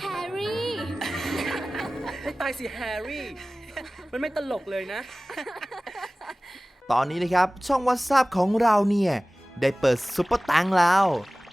แฮร์รี่ ให้ตายสิแฮร์รี่ มันไม่ตลกเลยนะ ตอนนี้นะครับ ช่องวั s ซับของเราเนี่ย ได้เปิดซุปเปอร์ตังแล้ว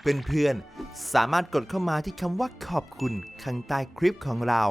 เพื่อนๆ สามารถกดเข้ามาที่คำว่าขอบคุณข้างใต้คลิปของเรา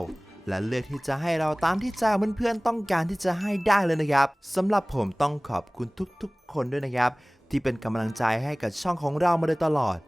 และเลือกที่จะให้เราตามที่ใจเพื่อนๆต้องการที่จะให้ได้เลยนะครับสำหรับผมต้องขอบคุณทุกๆ คนด้วยนะครับ ที่เป็นกำลังใจให้กับช่องของเรามาโดยตลอด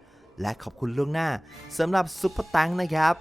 และขอบคุณล่วงหน้าสำหรับซุปเปอร์ตังนะครับ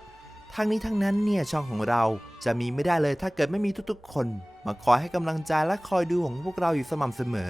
ทั้งนี้ทั้งนั้นเนี่ยช่องของเราจะมีไม่ได้เลยถ้าเกิดไม่มีทุกๆ คน มาคอยให้กำลังใจและคอยดูของพวกเราอยู่สม่ำเสมอ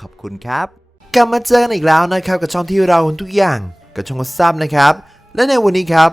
ขอบคุณครับ กลับมาเจอกันอีกแล้วนะครับกับช่องที่เราทุกอย่างกับช่องวัซับนะครับ และในวันนี้ครับ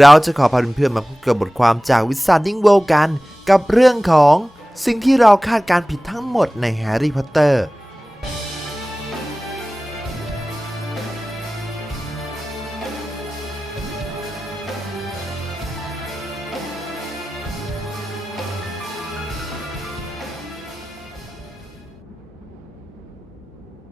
เราจะขอพาเพื่อนๆมาพบกับบทความจากวิสันดิ้งเวิลด์กัน กับเรื่องของสิ่งที่เราคาดการผิดทั้งหมดในแฮร์รี่พอตเตอร์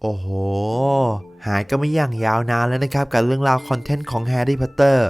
โอ้โห หายก็ไม่อย่างยาวนานแล้วนะครับ กับเรื่องราวคอนเทนต์ของแฮร์รี่พอตเตอร์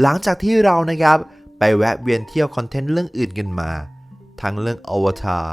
หลังจากที่เรานะครับ ไปแวะเวียนเที่ยวคอนเทนต์เรื่องอื่นกันมา ทั้งเรื่องอวตาร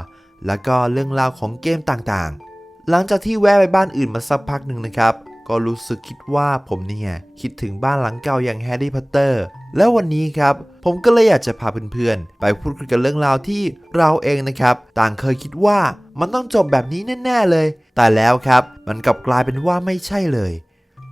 แล้วก็เรื่องราวของเกมต่างๆ หลังจากที่แวะไปบ้านอื่นมาสักพักหนึ่งนะครับ ก็รู้สึกคิดว่าผมเนี่ยคิดถึงบ้านหลังเก่าอย่างแฮร์รี่พอตเตอร์ แล้ววันนี้ครับ ผมก็เลยอยากจะพาเพื่อนๆ ไปพูดคุยกันเรื่องราวที่เราเองนะครับ ต่างเคยคิดว่ามันต้องจบแบบนี้แน่ๆเลย แต่แล้วครับ มันกลับกลายเป็นว่าไม่ใช่เลย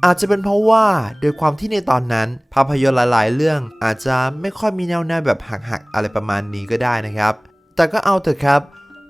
อาจจะเป็นเพราะว่าโดยความที่ในตอนนั้น ภาพยนตร์หลายๆ เรื่องอาจจะไม่ค่อยมีแนวแนวแบบหักๆอะไรประมาณนี้ก็ได้นะครับ แต่ก็เอาเถอะครับ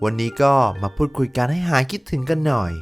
วันนี้ก็มาพูดคุยกันให้หายคิดถึงกันหน่อย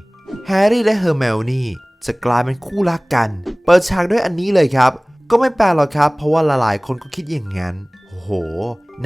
แฮร์รี่และเฮอร์เมลนี่จะกลายเป็นคู่รักกัน เปิดฉากด้วยอันนี้เลยครับ ก็ไม่แปลกหรอกครับ เพราะว่าหลายๆ คนก็คิดอย่างนั้นโอ้โห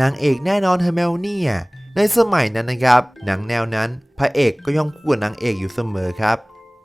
นางเอกแน่นอนเฮอร์เมลนี่อะในสมัยนั้นนะครับ หนังแนวนั้น พระเอกก็ย่อมคู่กับนางเอกอยู่เสมอครับ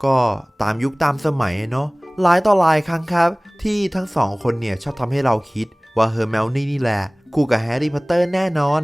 ก็ตามยุคตามสมัยเนาะหลายต่อหลายครั้งครับ ที่ทั้งสองคนเนี่ยชอบทำให้เราคิดว่าเฮอร์เมลนี่นี่แหละคู่กับแฮร์รี่พอตเตอร์แน่นอน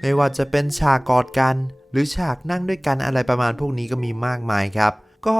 ไม่ว่าจะเป็นฉากกอดกัน หรือฉากนั่งด้วยกันอะไรประมาณพวกนี้ก็มีมากมายครับ ก็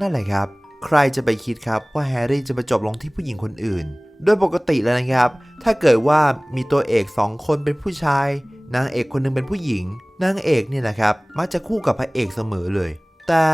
นั่นแหละครับ ใครจะไปคิดครับว่าแฮร์รี่จะไปจบลงที่ผู้หญิงคนอื่น โดยปกติแล้วนะครับ ถ้าเกิดว่ามีตัวเอกสองคนเป็นผู้ชาย นางเอกคนหนึงเป็นผู้หญิง นางเอกเนี่ยนะครับมักจะคู่กับพระเอกเสมอเลย แต่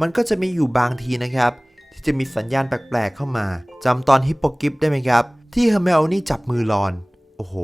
มันก็จะมีอยู่บางทีนะครับ ที่จะมีสัญญาณแปลกๆเข้ามาจำตอนฮิปโปกิฟได้ไหมครับ ที่เฮอร์เมลนี่จับมือรอน โอ้โห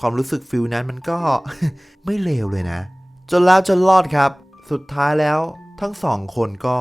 ความรู้สึกฟิลนั้นมันก็ไม่เลวเลยนะ จนแล้วจนรอดครับ สุดท้ายแล้วทั้งสองคนก็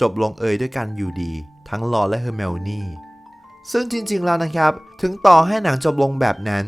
จบลงเอยด้วยกันอยู่ดี ทั้งลอและเฮอร์เมลนี่ซึ่งจริงๆแล้วนะครับ ถึงต่อให้หนังจบลงแบบนั้น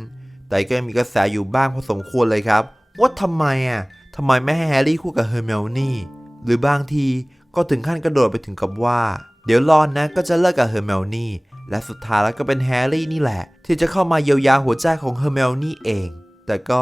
แต่ก็มีกระแสอยู่บ้างพอสมควรเลยครับ ว่าทำไมอะทำไมไม่ให้แฮร์รี่คู่กับเฮอร์เมลนี่หรือบางทีก็ถึงขั้นกระโดดไปถึงกับว่า เดี๋ยวรอนนะก็จะเลิกกับเฮอร์เมลนี่และสุดท้ายแล้วก็เป็นแฮร์รี่นี่แหละ ที่จะเข้ามาเยียวยาหัวใจของเฮอร์เมลนี่เอง แต่ก็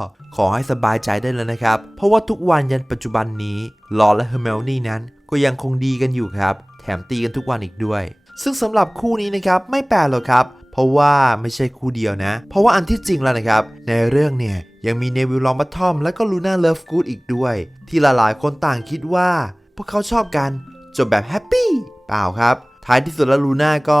ขอให้สบายใจได้เลยนะครับ เพราะว่าทุกวันยันปัจจุบันนี้ลอนและเฮอร์เมลนี่นั้น ก็ยังคงดีกันอยู่ครับ แถมตีกันทุกวันอีกด้วย ซึ่งสำหรับคู่นี้นะครับไม่แปลกหรอกครับ เพราะว่าไม่ใช่คู่เดียวนะ เพราะว่าอันที่จริงแล้วนะครับ ในเรื่องเนี่ยยังมีเนวิลลองบัตทอมและก็ลูน่าเลิฟกูดอีกด้วย ที่หลายๆคนต่างคิดว่า พวกเขาชอบกันจบแบบแฮปปี้เปล่าครับ ท้ายที่สุดแล้วลูน่าก็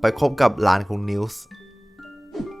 ไปคบกับหลานของนิวส์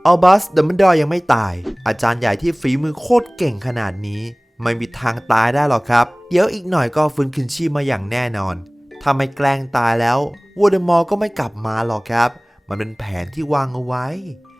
อัลบัสเดมเบลดอร์ยังไม่ตาย อาจารย์ใหญ่ที่ฝีมือโคตรเก่งขนาดนี้ ไม่มีทางตายได้หรอกครับ เดี๋ยวอีกหน่อยก็ฟื้นคืนชีพมาอย่างแน่นอนถ้าไม่แกล้งตายแล้ววอร์เดมอร์ก็ไม่กลับมาหรอกครับ มันเป็นแผนที่วางเอาไว้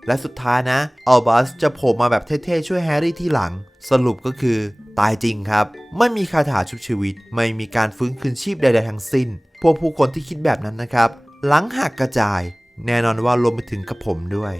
และสุดท้ายนะอัลบัสจะโผล่มาแบบเท่ๆช่วยแฮร์รี่ที่หลัง สรุปก็คือตายจริงครับ ไม่มีคาถาชุบชีวิต ไม่มีการฟื้นคืนชีพใดๆทั้งสิ้น พวกผู้คนที่คิดแบบนั้นนะครับ หลังหักกระจาย แน่นอนว่ารวมไปถึงกับผมด้วย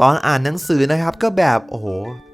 ตอนอ่านหนังสือนะครับก็แบบโอ้โห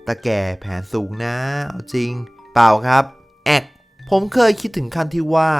ตะแก่แผนสูงนะเอาจริง เปล่าครับ แอก ผมเคยคิดถึงขั้นที่ว่า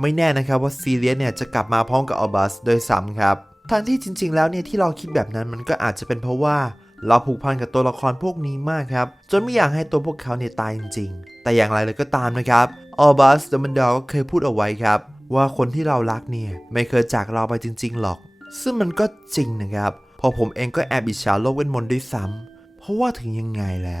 ไม่แน่นะครับว่าซีเรียสเนี่ยจะกลับมาพร้อมกับอัลบัสโดยซ้ำครับ ทั้งที่จริง ๆ แล้วเนี่ยที่เราคิดแบบนั้นมันก็อาจจะเป็นเพราะว่า เราผูกพันกับตัวละครพวกนี้มากครับ จนไม่อยากให้ตัวพวกเขาเนี่ยตายจริง ๆ แต่อย่างไรเลยก็ตามนะครับอัลบัสเดมันดอก็เคยพูดเอาไว้ครับ ว่าคนที่เรารักเนี่ยไม่เคยจากเราไปจริง ๆ หรอก ซึ่งมันก็จริงนะครับพอผมเองก็แอบอิจฉาโลกเวทมนต์ด้วยซ้ำเพราะว่าถึงยังไงแล้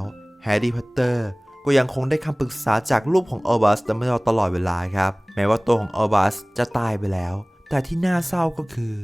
วแฮร์รี่พอตเตอร์ ก็ยังคงได้คำปรึกษาจากรูปของออบัสมาตลอดเวลาครับ แม้ว่าตัวของออบัสจะตายไปแล้ว แต่ที่น่าเศร้าก็คือ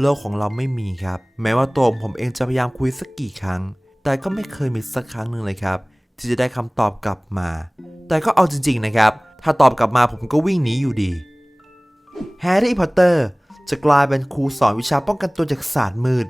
โลกของเราไม่มีครับ แม้ว่าตัวผมเองจะพยายามคุยสักกี่ครั้ง แต่ก็ไม่เคยมีสักครั้งหนึ่งเลยครับ ที่จะได้คำตอบกลับมา แต่ก็เอาจริง ๆนะครับ ถ้าตอบกลับมาผมก็วิ่งหนีอยู่ดีแฮร์รี่พอตเตอร์จะกลายเป็นครูสอนวิชาป้องกันตัวจากศาสตร์มืด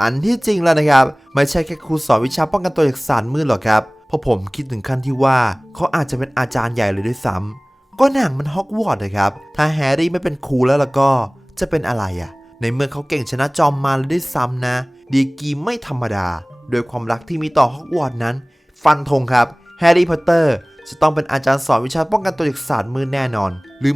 อันที่จริงแล้วนะครับ ไม่ใช่แค่ครูสอนวิชาป้องกันตัวจากศาสตร์มืดหรอกครับ ราะผมคิดถึงขั้นที่ว่าเขาอาจจะเป็นอาจารย์ใหญ่เลยด้วยซ้ำก็หนังมันฮอกวอตส์นะครับ ถ้าแฮร์รี่ไม่เป็นครูแล้วล่ะก็จะเป็นอะไรอะ่ะ ในเมื่อเขาเก่งชนะจอมมารเลยด้วยซ้ำนะ ดีกีไม่ธรรมดา โดยความรักที่มีต่อฮอกวอตส์นั้น ฟันธงครับแฮร์รี่พอตเตอร์จะต้องเป็นอาจารย์สอนวิชาป้องกันตัวจากศาสตร์มืดแน่นอน หรือ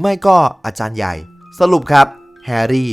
ไม่ก็อาจารย์ใหญ่ สรุปครับแฮร์รี่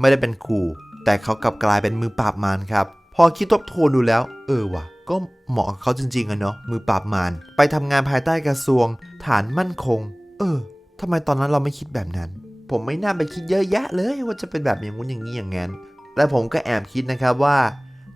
ไม่ได้เป็นครูแต่เขากลับกลายเป็นมือปราบมารครับ พอคิดทบทวนดูแล้ว เออว่ะ ก็เหมาะกับเขาจริงๆอะเนาะมือปราบมารไปทำงานภายใต้กระทรวง ฐานมั่นคง เออทำไมตอนนั้นเราไม่คิดแบบนั้น ผมไม่น่าไปคิดเยอะแยะเลยว่าจะเป็นแบบอย่างงู้นอย่างนี้อย่างงั้นและผมก็แอบคิดนะครับว่า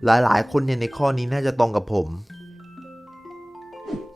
หลายๆ คนเนี่ยในข้อนี้น่าจะตรงกับผม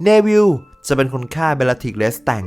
เนวิลจะเป็นคนฆ่าเบลลาทิกเลสแตง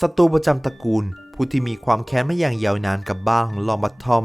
ศัตรูประจำตระกูล ผู้ที่มีความแค้นมาอย่างยาวนานกับบ้านของลองบัตทอม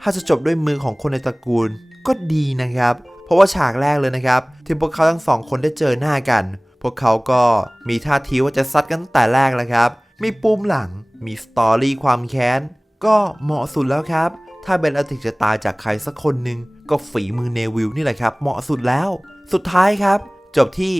ถ้าจะจบด้วยมือของคนในตระกูลก็ดีนะครับ เพราะว่าฉากแรกเลยนะครับ ที่พวกเขาทั้งสองคนได้เจอหน้ากัน พวกเขาก็มีท่าทีว่าจะซัดกันตั้งแต่แรกแล้วครับ มีปุ่มหลัง มีสตอรี่ความแค้น ก็เหมาะสุดแล้วครับ ถ้าเบนอติกจะตายจากใครสักคนหนึ่งก็ฝีมือเนวิลนี่แหละครับ เหมาะสุดแล้ว สุดท้ายครับ จบที่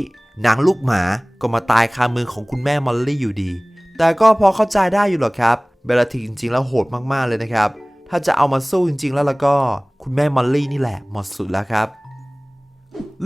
นางลูกหมาก็มาตายคามือของคุณแม่มอลลี่อยู่ดี แต่ก็พอเข้าใจได้อยู่หรอกครับ เบลลาทิกจริงๆ แล้วโหดมากๆเลยนะครับ ถ้าจะเอามาสู้จริงๆ แล้วแล้วก็คุณแม่มอลลี่นี่แหละเหมาะสุดแล้วครับ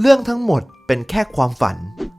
เรื่องทั้งหมดเป็นแค่ความฝัน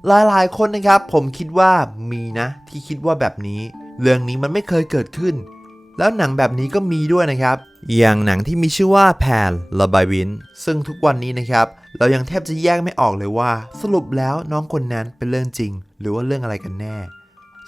หลายๆ คนนะครับ ผมคิดว่ามีนะ ที่คิดว่าแบบนี้ เรื่องนี้มันไม่เคยเกิดขึ้น แล้วหนังแบบนี้ก็มีด้วยนะครับ อย่างหนังที่มีชื่อว่าแพนลบายวิน ซึ่งทุกวันนี้นะครับ เรายังแทบจะแยกไม่ออกเลยว่า สรุปแล้วน้องคนนั้นเป็นเรื่องจริง หรือว่าเรื่องอะไรกันแน่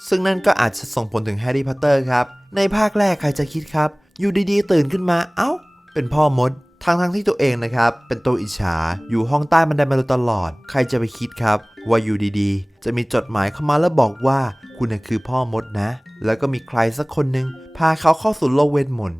ซึ่งนั่นก็อาจจะส่งผลถึงแฮร์รี่พอตเตอร์ครับ ในภาคแรกใครจะคิดครับ อยู่ดีๆ ตื่นขึ้นมา เอ้า เป็นพ่อมด ทั้งทั้งที่ตัวเองนะครับ เป็นตัวอิจฉา อยู่ห้องใต้บันไดมาโดยตลอด ใครจะไปคิดครับว่าอยู่ดีๆ จะมีจดหมายเข้ามาแล้วบอกว่า คุณน่ะคือพ่อมดนะ แล้วก็มีใครสักคนหนึ่งพาเขาเข้าสู่โลกเวทมนต์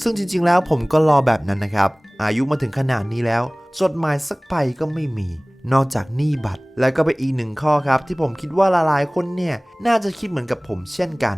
ซึ่งจริงๆ แล้วผมก็รอแบบนั้นนะครับ อายุมาถึงขนาดนี้แล้ว จดหมายสักใบก็ไม่มี นอกจากหนี้บัตร และก็เป็นอีกหนึ่งข้อครับ ที่ผมคิดว่าหลายๆคนเนี่ย น่าจะคิดเหมือนกับผมเช่นกัน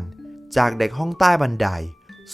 จากเด็กห้องใต้บันได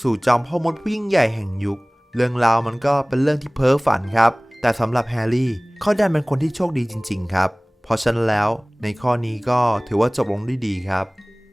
สู่จอมพ่อมดผู้ยิ่งใหญ่แห่งยุค เรื่องราวมันก็เป็นเรื่องที่เพ้อฝันครับ แต่สำหรับแฮร์รี่เขาได้เป็นคนที่โชคดีจริง ๆ ครับ เพราะฉะนั้นแล้วในข้อนี้ก็ถือว่าจบลงด้วยดีครับ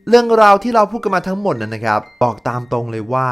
เรื่องราวที่เราพูดกันมาทั้งหมดนั้นนะครับ บอกตามตรงเลยว่า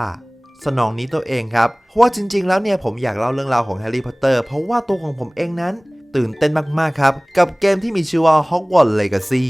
สนองนี้ตัวเองครับ เพราะว่าจริง ๆ แล้วเนี่ยผมอยากเล่าเรื่องราวของแฮร์รี่พอตเตอร์เพราะว่าตัวของผมเองนั้น ตื่นเต้นมากๆครับ กับเกมที่มีชื่อว่า Hogwarts Legacy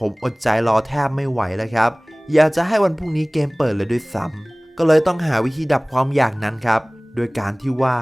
ผมอดใจรอแทบไม่ไหวแล้วครับ อยากจะให้วันพรุ่งนี้เกมเปิดเลยด้วยซ้ำก็เลยต้องหาวิธีดับความอยากนั้นครับ โดยการที่ว่า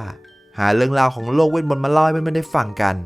หาเรื่องราวของโลกเวทมนต์มาเล่าให้มันได้ฟังกัน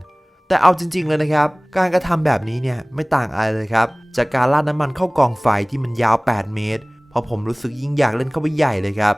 แต่เอาจริง ๆ เลยนะครับ การกระทำแบบนี้เนี่ยไม่ต่างอะไรเลยครับ จากการราดน้ำมันเข้ากองไฟที่มันยาว 8 เมตรเพราะผมรู้สึกยิ่งอยากเล่นเข้าไปใหญ่เลยครับ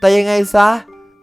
แต่ยังไงซะ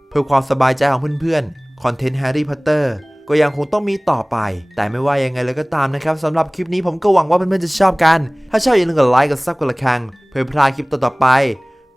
เพื่อความสบายใจของเพื่อนๆคอนเทนต์แฮร์รี่พอตเตอร์ก็ยังคงต้องมีต่อไป แต่ไม่ว่ายังไงเลยก็ตามนะครับสำหรับคลิปนี้ผมก็หวังว่าเพื่อนๆจะชอบกัน ถ้าชอบอย่าลืมกดไลค์กดซับกดระฆังเพื่อพลาดคลิปต่อๆไป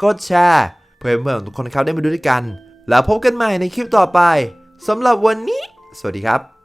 กดแชร์ เพื่อเพื่อนๆทุกคนเขาได้มาดูด้วยกัน แล้วพบกันใหม่ในคลิปต่อไปสำหรับวันนี้ สวัสดีครับ